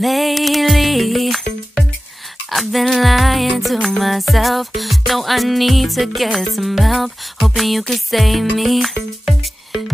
Lately, I've been lying to myself. Know I need to get some help. Hoping you could save me,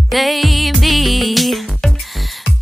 baby.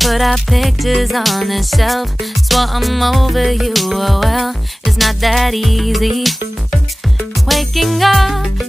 Put our pictures on the shelf. Swore I'm over you. Oh well, it's not that easy. Waking up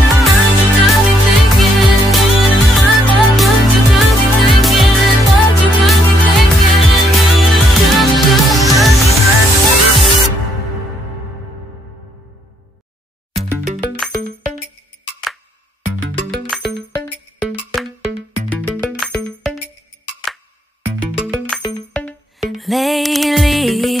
Lately,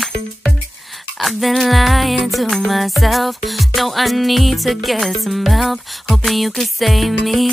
I've been lying to myself. Know I need to get some help. Hoping you could save me,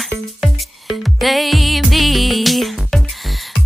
baby.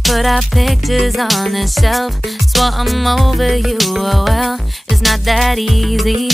Put our pictures on the shelf. Swore I'm over you, oh well. It's not that easy.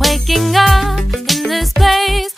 Waking up in this place.